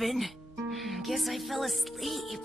happened. Guess I fell asleep.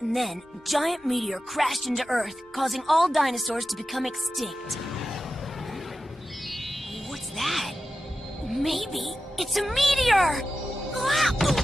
And then, giant meteor crashed into Earth, causing all dinosaurs to become extinct. What's that? Maybe it's a meteor!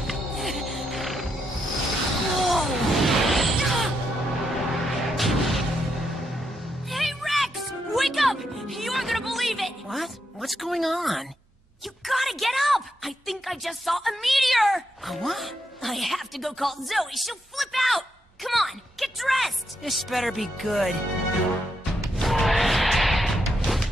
Hey, Rex! Wake up! You aren't gonna believe it! What? What's going on? You gotta get up! I think I just saw a meteor! A what? I have to go call Zoe. She'll flip out! Come on, get dressed! This better be good.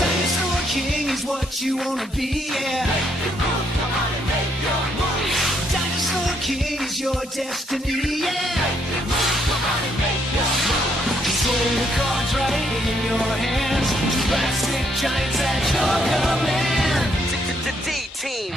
Dinosaur King is what you wanna be, yeah. Dinosaur King is your destiny, yeah. Holding the cards right in your hands. Jurassic giants at your command. The D team.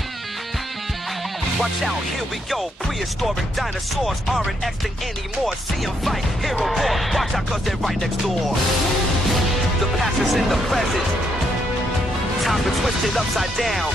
Watch out, here we go. Prehistoric dinosaurs aren't extinct anymore. See 'em fight, hear a roar. Watch out, cause they're right next door. The past is in the present. Time been twisted upside down.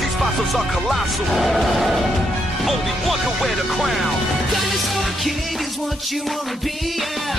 These fossils are colossal. Only one can wear the crown. Dinosaur King is what you wanna be, yeah.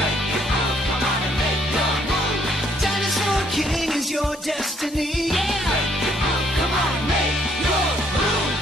Dinosaur King is your destiny, yeah. Come on, make your move.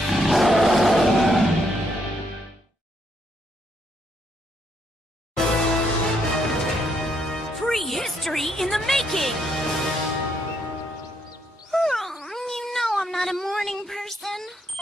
Prehistory in the making!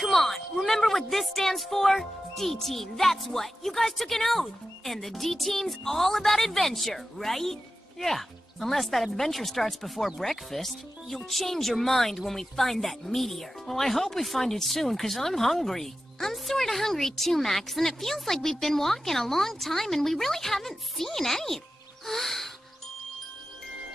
Come on, remember what this stands for? D Team, that's what. You guys took an oath. And the D Team's all about adventure, right? Yeah, unless that adventure starts before breakfast. You'll change your mind when we find that meteor. Well, I hope we find it soon, because I'm hungry. I'm sort of hungry too, Max, and it feels like we've been walking a long time and we really haven't seen any.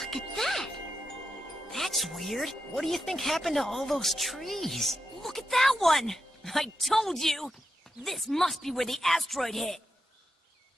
Look at that. That's weird. What do you think happened to all those trees? Look at that one! I told you! This must be where the asteroid hit.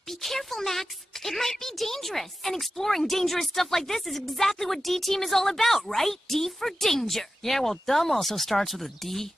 Be careful, Max. It might be dangerous. And exploring dangerous stuff like this is exactly what D Team is all about, right? D for danger. Yeah, well, dumb also starts with a D.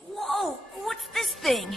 Whoa, what's this thing?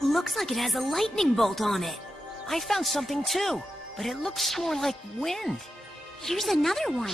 Looks like it has a lightning bolt on it. I found something too, but it looks more like wind. Here's another one.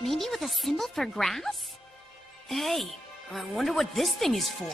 Maybe with a symbol for grass? Hey, I wonder what this thing is for.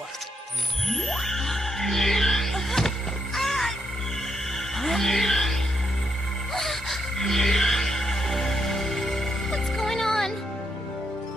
What's going on?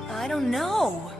I don't know.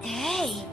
Hey,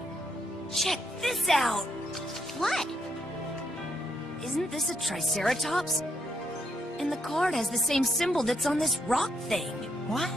check this out. What? Isn't this a Triceratops? And the card has the same symbol that's on this rock thing. What?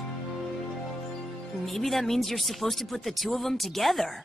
Maybe that means you're supposed to put the two of them together.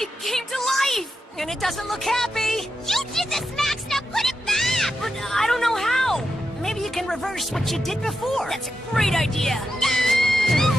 It came to life! And it doesn't look happy! You did this, Max! Now put it back! But uh, I don't know how! Maybe you can reverse what you did before. That's a great idea! Max,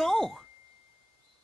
go?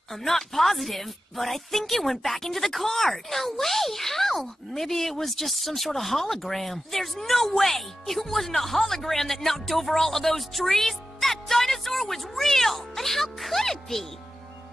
I'm not positive, but I think it went back into the card. No way! How? Maybe it was just some sort of hologram. There's no way! It wasn't a hologram that knocked over all of those trees! That dinosaur was real! But how could it be?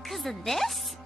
Because of this?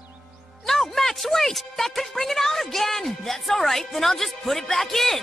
No, Max, wait! That could bring it out again! That's alright, then I'll just put it back in.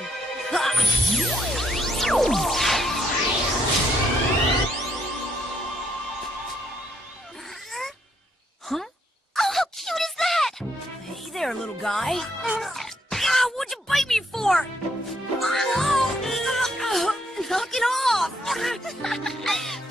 Ha! there, little guy. Ah, what'd you bite me for? Oh, knock it off!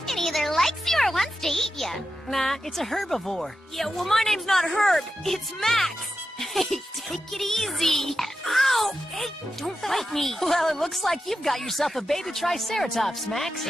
it either likes you or wants to eat you. Nah, it's a herbivore. Yeah, well, my name's not Herb, it's Max. Hey, take it easy. Ow! Hey, don't bite me. Well, it looks like you've got yourself a baby Triceratops, Max.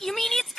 You mean it's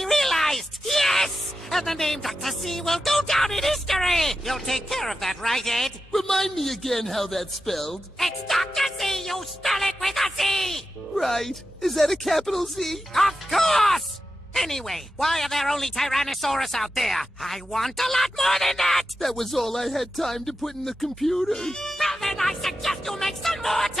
the name Dr. Z will go down in history. You'll take care of that, right, Ed? Remind me again how that's spelled. It's Dr. Z. You spell it with a Z. Right. Is that a capital Z? Of course. Anyway, why are there only Tyrannosaurus out there? I want a lot more than that. That was all I had time to put in the computer. Well, then I suggest you make some more time.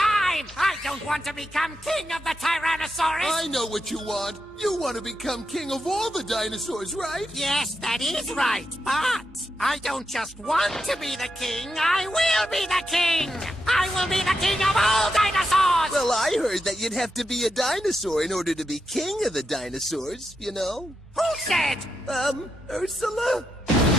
I don't want to become king of the Tyrannosaurus. I know what you want. You want to become king of all the dinosaurs, right? Yes, that is right. But I don't just want to be the king. I will be the king. I will be the king of all dinosaurs. Well, I heard that you'd have to be a dinosaur in order to be king of the dinosaurs, you know? Who said? Um, Ursula?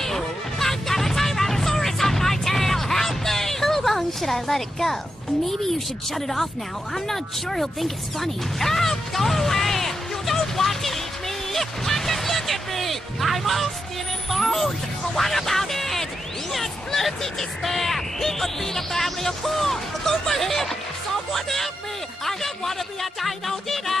should I let it go? Maybe you should shut it off now. I'm not sure he'll think it's funny. Help! Go away! You don't want to eat me! Just look at me! I'm all skin and bones! What about Ed? He has plenty to spare! He could feed a family of four! Go for him! Someone help me! I don't want to be a dino dinner!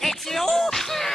It's you?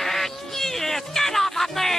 Ah, get off of me!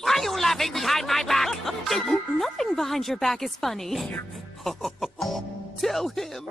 Why are you laughing behind my back? Nothing behind your back is funny. Tell him.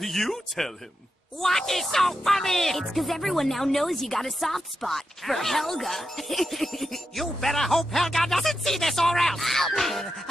You tell him. What is so funny? It's because everyone now knows you got a soft spot for Helga. You better hope Helga doesn't see this or else.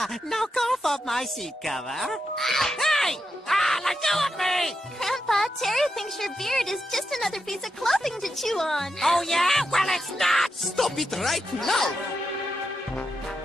knock off of my seat cover. Hey! Ah, let go of me! Grandpa, Terry thinks your beard is just another piece of clothing to chew on. Oh, yeah? Well, it's not! Stop it right now!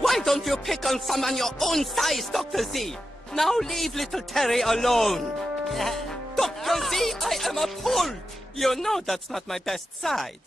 Why don't you pick on someone your own size, Dr. Z? Now leave little Terry alone. Dr. Z, I am appalled. You know that's not my best side.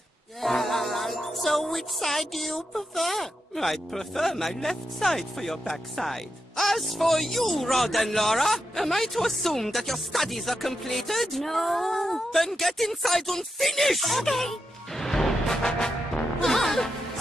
So, which side do you prefer? I prefer my left side for your backside. As for you, Rod and Laura, am I to assume that your studies are completed? no. Then get inside and finish! Okay.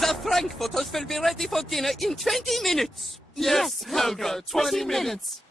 The Frankfurters will be ready for dinner in 20 minutes. Yes, Helga. 20 minutes.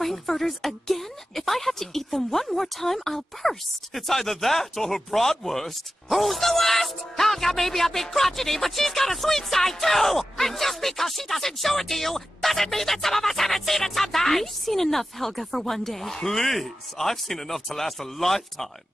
Frankfurters again? If I have to eat them one more time, I'll burst. It's either that or her bratwurst. Who's the worst? Helga may be a bit crotchety, but she's got a sweet side, too! And just because she doesn't show it to you, doesn't mean that some of us haven't seen it sometimes. You've seen enough, Helga, for one day. Please, I've seen enough to last a lifetime.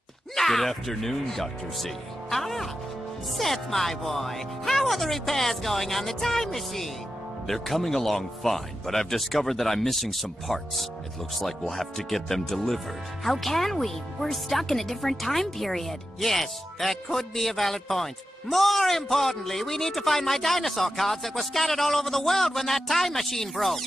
Good afternoon, Dr. Z. Ah, Seth, my boy, how are the repairs going on the time machine? They're coming along fine, but I've discovered that I'm missing some parts. It looks like we'll have to get them delivered. How can we? We're stuck in a different time period. Yes, that could be a valid point. More importantly, we need to find my dinosaur cards that were scattered all over the world when that time machine broke.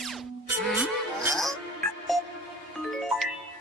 Hmm?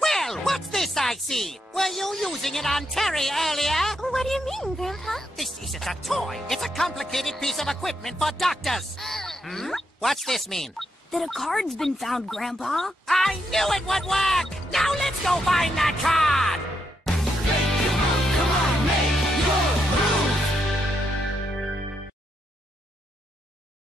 Well, what's this I see? Were you using it on Terry earlier? What do you mean, Grandpa? This isn't a toy. It's a complicated piece of equipment for doctors. Hmm? What's this mean? That a card's been found, Grandpa. I knew it would work! Now let's go find that card!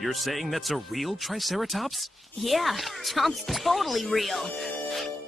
You're saying that's a real Triceratops? Yeah, Chomp's totally real.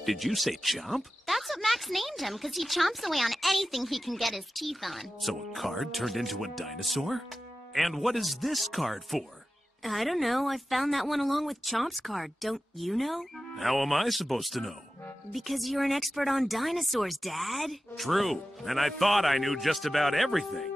Did you say chomp? That's what Max named him, because he chomps away on anything he can get his teeth on. So a card turned into a dinosaur? And what is this card for? I don't know. I found that one along with Chomp's card. Don't you know? How am I supposed to know? Because you're an expert on dinosaurs, Dad. True, and I thought I knew just about everything.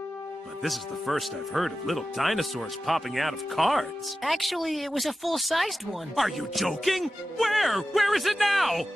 But this is the first I've heard of little dinosaurs popping out of cards. Actually, it was a full-sized one. Are you joking? Where? Where is it now?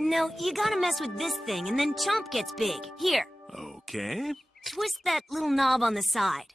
No, you gotta mess with this thing, and then Chomp gets big. Here, Okay. twist that little knob on the side.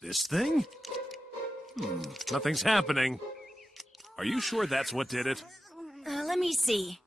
This thing? Hmm, nothing's happening. Are you sure that's what did it? Uh, let me see.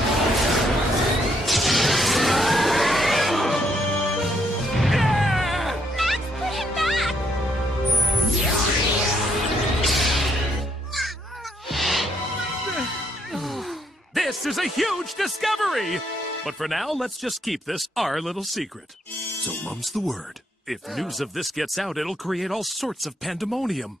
Is a huge discovery! But for now, let's just keep this our little secret. So mum's the word. If news of this gets out, it'll create all sorts of pandemonium.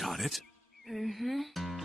Got it? Mm-hmm.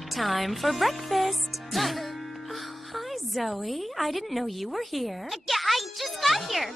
Time for breakfast. oh, hi, Zoe. I didn't know you were here. Yeah, I just got here.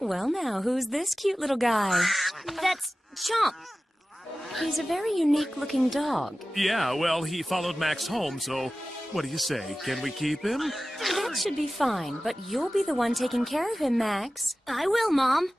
Well, now, who's this cute little guy? That's Chomp. He's a very unique looking dog. Yeah, well, he followed Max home, so what do you say? Can we keep him? That should be fine, but you'll be the one taking care of him, Max. I will, Mom.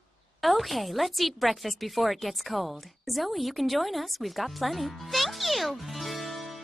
Okay, let's eat breakfast before it gets cold. Zoe, you can join us. We've got plenty. Thank you.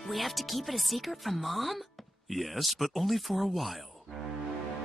We have to keep it a secret from Mom? Yes, but only for a while.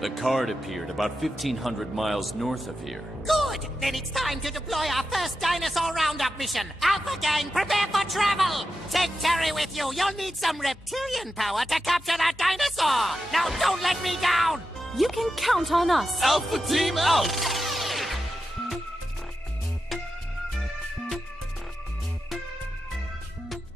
The card appeared about 1,500 miles north of here. Good! Then it's time to deploy our first dinosaur roundup mission. Alpha Gang, prepare for travel! Take Terry with you. You'll need some reptilian power to capture that dinosaur! Now don't let me down! You can count on us. Alpha Team out!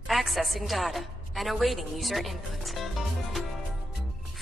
Accessing data and awaiting user input.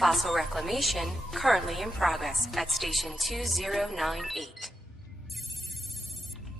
Fossil reclamation currently in progress at station 2098.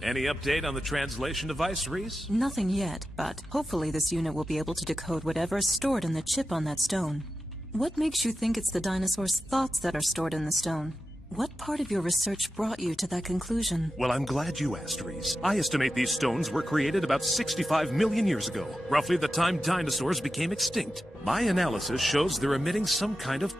Any update on the translation device, Reese? Nothing yet, but hopefully this unit will be able to decode whatever is stored in the chip on that stone. What makes you think it's the dinosaur's thoughts that are stored in the stone? What part of your research brought you to that conclusion? Well, I'm glad you asked, Reese. I estimate these stones were created about 65 million years ago, roughly the time dinosaurs became extinct. My analysis shows they're emitting some kind of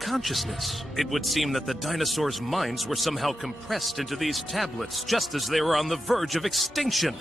consciousness. It would seem that the dinosaurs' minds were somehow compressed into these tablets just as they were on the verge of extinction.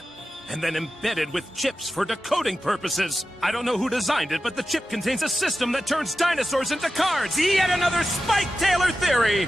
And then embedded with chips for decoding purposes. I don't know who designed it, but the chip contains a system that turns dinosaurs into cards. Yet another Spike Taylor theory!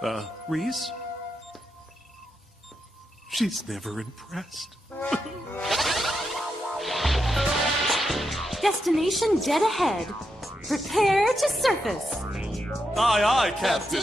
Uh, Reese? She's never impressed. Destination dead ahead. Prepare to surface. Aye, aye, Captain.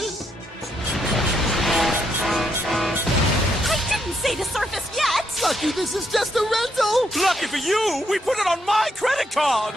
I didn't say to surface yet. Lucky this is just a rental. Lucky for you, we put it on my credit card.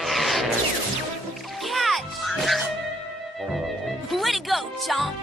Catch! Way to go, Chomp!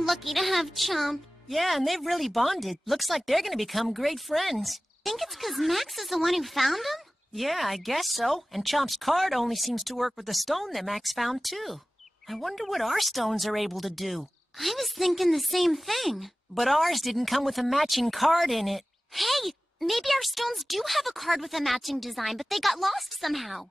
Max is so lucky to have Chomp. Yeah, and they've really bonded. Looks like they're gonna become great friends. Think it's because Max is the one who found him? Yeah, I guess so. And Chomp's card only seems to work with the stone that Max found, too. I wonder what our stones are able to do. I was thinking the same thing. But ours didn't come with a matching card in it. Hey, maybe our stones do have a card with a matching design, but they got lost somehow.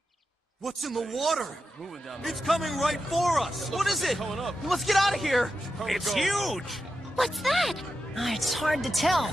What's in the water? It's coming right for us. What is it? Let's get out of here. It's huge! What's that? Ah, it's hard to tell.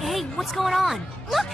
Hey, what's going on? Look,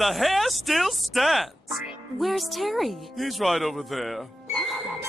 the hair still stands. Where's Terry? He's right over there.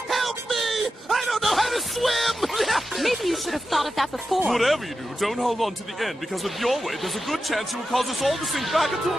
Help me! I don't know how to swim! Maybe you should have thought of that before. Whatever you do, don't hold on to the end, because with your weight, there's a good chance you will cause us all to sink back into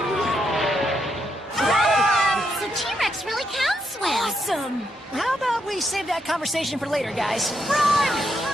ah! So T-Rex really can swim. Awesome! How about we save that conversation for later, guys? It's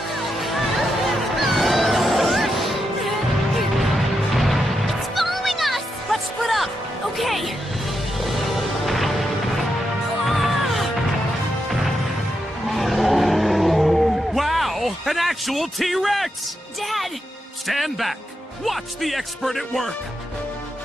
actual T-Rex! Dad! Stand back. Watch the expert at work.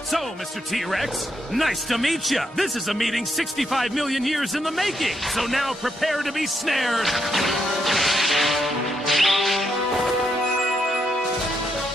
So, Mr. T-Rex, nice to meet you. This is a meeting 65 million years in the making. So now prepare to be snared.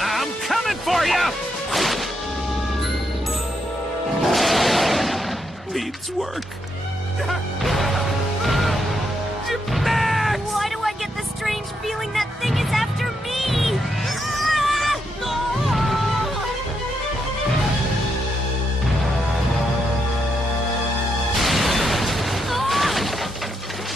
I'm coming for you. Needs work.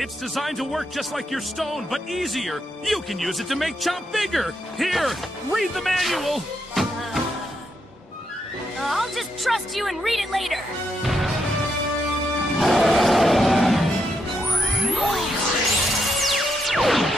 It's designed to work just like your stone, but easier. You can use it to make Chomp bigger. Here, read the manual. Uh, I'll just trust you and read it later. Here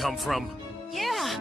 come from? Yeah.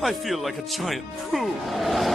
I feel like a giant poo.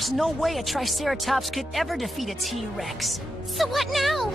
There's no way a Triceratops could ever defeat a T-Rex. So what now?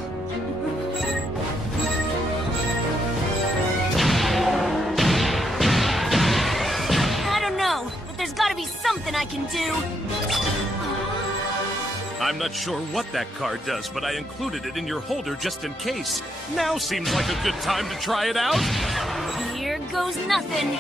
I don't know, but there's gotta be something I can do. I'm not sure what that card does, but I included it in your holder just in case. Now seems like a good time to try it out. Here goes nothing.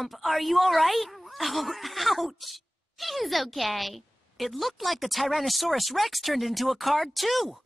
Chomp, are you alright? Oh, ouch! He's okay. It looked like the Tyrannosaurus Rex turned into a card, too.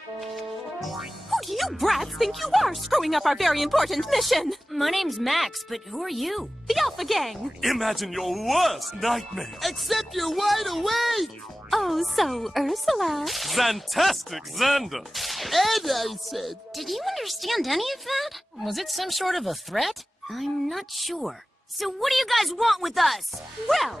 Who do you brats think you are screwing up our very important mission? My name's Max, but who are you? The Alpha Gang. Imagine your worst nightmare. Except you're wide awake! Oh, so Ursula. Fantastic, Zander. And I said, Did you understand any of that? Was it some sort of a threat? I'm not sure. So what do you guys want with us? Well,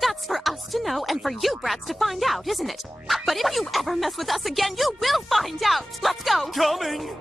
that's for us to know and for you brats to find out, isn't it? But if you ever mess with us again, you will find out. Let's go. Coming.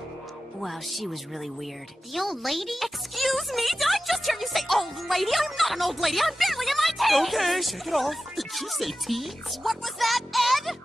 Wow, she was really weird. The old lady? Excuse me, did I just hear you say old lady? I'm not an old lady. I'm barely in my teens. Okay, shake it off. did she say teens? What was that, Ed?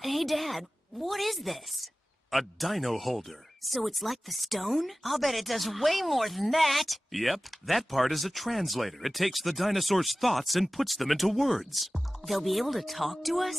Hey, Dad, what is this? A dino holder. So it's like the stone? I'll bet it does way more than that. Yep, that part is a translator. It takes the dinosaur's thoughts and puts them into words. They'll be able to talk to us?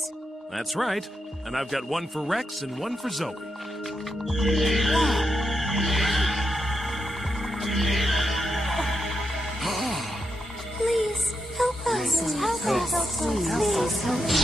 That's right. And I've got one for Rex and one for Zoe. Please, help us. Help us. Please, help us.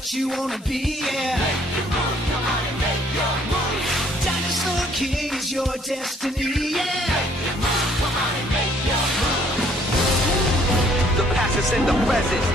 what you wanna be, yeah. Make your move, come on and make your move. Dinosaur King is your destiny, yeah. Make your move, come on and make your move. The past is in the present.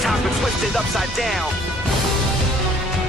Time's been twisted upside down.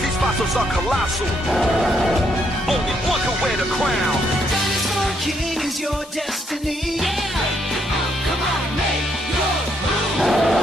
These fossils are colossal. Only one can wear the crown. Dinosaur King is your destiny, yeah. Make your move, come on, make your move.